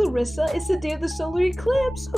Clarissa, it's the day of the solar eclipse.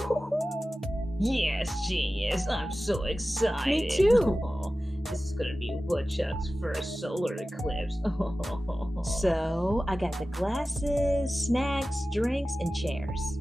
Yes, genius. I'm so excited. Me too. Oh, this is gonna be Woodchuck's first solar eclipse. so, I got the glasses, snacks, drinks, and chairs.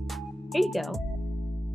Here you go.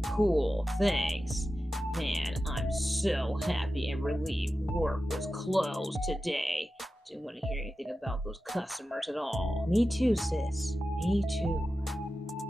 cool, thanks. Man, I'm so happy and relieved work was closed today. Didn't want to hear anything about those customers at all. Me too, sis. Me too.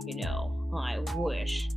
You know, I wish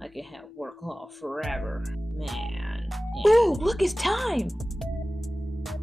I could have work off forever. Man. And- Ooh, look, it's time.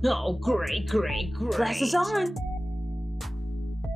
Oh, great, great, great. Glasses on.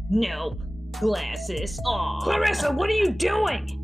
Nope. Glasses off. Clarissa, what are you doing?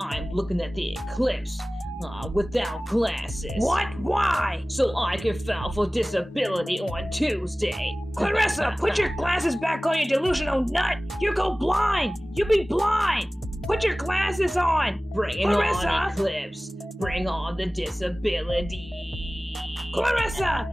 I'm looking at the eclipse uh, without glasses. What? Why? So I can file for disability on Tuesday. Clarissa, put your glasses back on, you delusional nut! You go blind! You be blind! Put your glasses on! Bring it Clarissa! on, eclipse. Bring on the disability. Clarissa!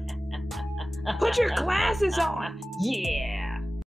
Put your glasses on! Yeah.